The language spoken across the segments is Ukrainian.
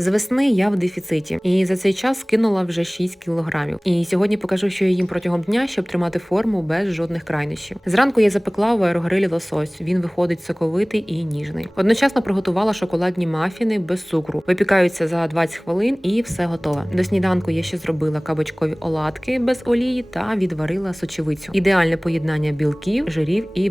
З весни я в дефіциті, і за цей час скинула вже 6 кілограмів. І сьогодні покажу, що я їм протягом дня, щоб тримати форму без жодних крайнощів. Зранку я запекла в аерогрилі лосось. Він виходить соковитий і ніжний. Одночасно приготувала шоколадні мафіни без цукру. Випікаються за 20 хвилин і все готове. До сніданку я ще зробила кабачкові оладки без олії та відварила сочевицю. Ідеальне поєднання білків, жирів і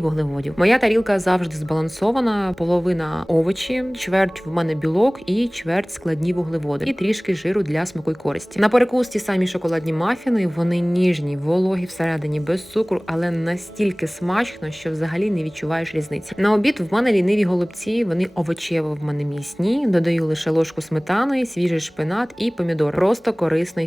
вуглеводів. Моя тарілка завжди збалансована: половина овочі, чверть в мене білок і чверть складні вуглеводи, і трішки жиру для смаку й користі. На перекус ті самі шоколадні мафіни. Вони ніжні, вологі всередині, без цукру, але настільки смачно, що взагалі не відчуваєш різниці. На обід в мене ліниві голубці, вони овочево в мене м'ясні. Додаю лише ложку сметани, свіжий шпинат і помідор. Просто корисно й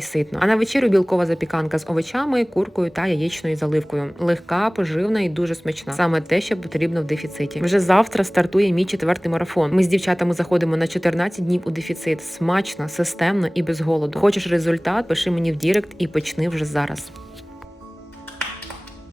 ситно. А на вечерю білкова запіканка з овочами, куркою та яєчною заливкою. Легка, поживна і дуже смачна. Саме те, що потрібно в дефіциті. Вже завтра стартує мій четвертий марафон. Ми з дівчатами заходимо на 14 днів у дефіцит. Смачно, системно і без голоду. Хочеш результат? Пиши мені в Дірект і почни вже зараз.